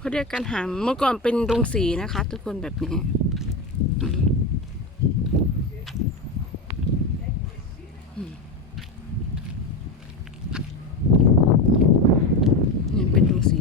เขาเรียกกันหามเมื่อก่อนเป็นโรงสีนะคะ ทุกคนแบบนี้อืมอืมนี่เป็นโรงสี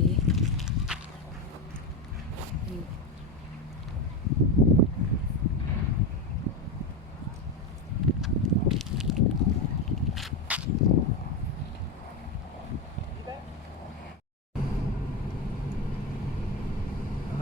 อืม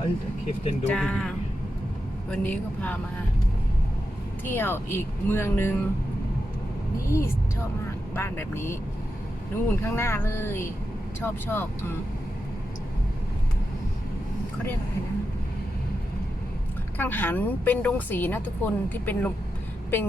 Alter, Kiff den จ้า Dogen. วันนี้ก็พามา เที่ยวอีกเมืองหนึ่งนี่ชอบมากบ้านแบบนี้ นู่นข้างหน้าเลย ชอบชอบอืมเขาเรียกอะไรนะ ข้างหันเป็นดงสีนะทุกคนที่เป็นลมเป็น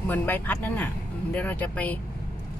เหมือนใบพัดนั่นน่ะอืมเดี๋ยวเราจะไป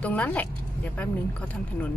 ตรงนั้นแหละ เดี๋ยวแป๊บนึงเขาทำถนน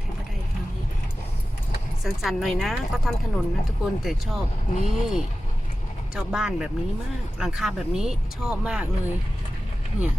ให้มาได้ทางนี้ สันๆหน่อยนะเขาทำถนนนะทุกคนแต่ชอบนี่ชอบบ้านแบบนี้มาก หลังคาแบบนี้ชอบมากเลย เนี่ย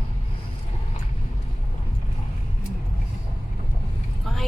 ก็ให้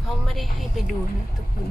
เขาไม่ได้ให้ไปดูนะทุกคน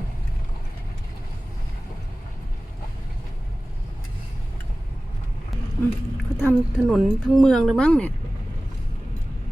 เขาทำถนนทั้งเมืองเลยมั้งเนี่ย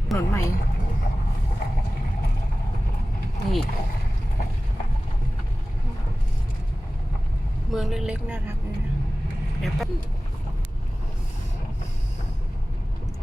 ถนนใหม่ นี่ มืองเล็กๆน่ารักนะเดี๋ยวแป๊บ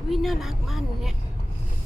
วิน่ารักบ้านเนี้ย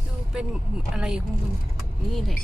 ดูเป็นอะไรอยู่ข้างบนนี่แหละ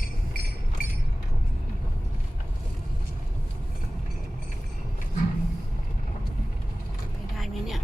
ไปได้ไหมเนี่ย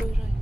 ดูเลย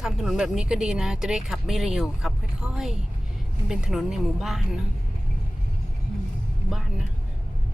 ทำถนนแบบนี้ก็ดีนะ จะได้ขับไม่เร็ว ขับค่อยๆ มันเป็นถนนในหมู่บ้านนะอืมหมู่บ้านนะ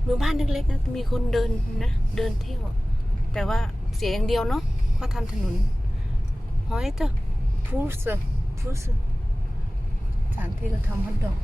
หมู่บ้านเล็กๆนะมีคนเดินนะเดินเที่ยว แต่ว่าเสียอย่างเดียวเนาะก็ทำถนนหอยเตอพูสพูสสถานที่เราทำฮอตดอก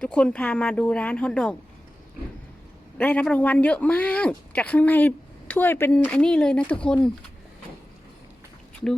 ทุกคนพามาดูร้านฮอตดอก ได้รับรางวัลเยอะมาก จากข้างในถ้วยเป็นไอ้นี่เลยนะทุกคน ดู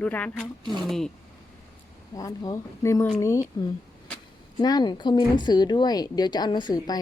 ดูร้านเขาอืมนี่ร้านเขาในเมืองนี้ อืม นั่นเขามีหนังสือด้วย เดี๋ยวจะเอาหนังสือไป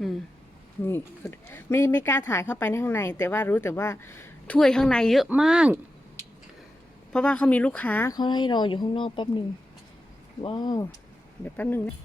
อืม นี่ไม่ไม่กล้าถ่ายเข้าไปในข้างใน แต่ว่ารู้แต่ว่าถ้วยข้างในเยอะมาก เพราะว่าเขามีลูกค้าเขาให้รออยู่ข้างนอกแป๊บหนึ่งว้าวเดี๋ยวแป๊บหนึ่งนะ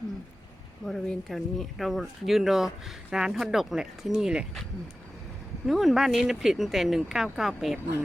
อืม บริเวณแถวนี้ เรายืนรอร้านฮอทดอกแหละที่นี่แหละนู่นบ้านนี้นะผลิตตั้งแต่หนึ่งเก้าเก้าแปดอืม